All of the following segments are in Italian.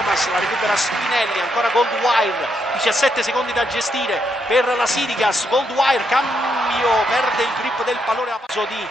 Thomas, la recupera Spinelli, ancora Goldwire, 17 secondi da gestire per la Sirigas, Goldwire, cambio, perde il grip del pallone a passo di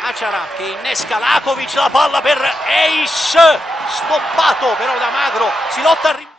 Aciara che innesca Lakovic, la palla per Ace, stoppato però da Magro, si lotta a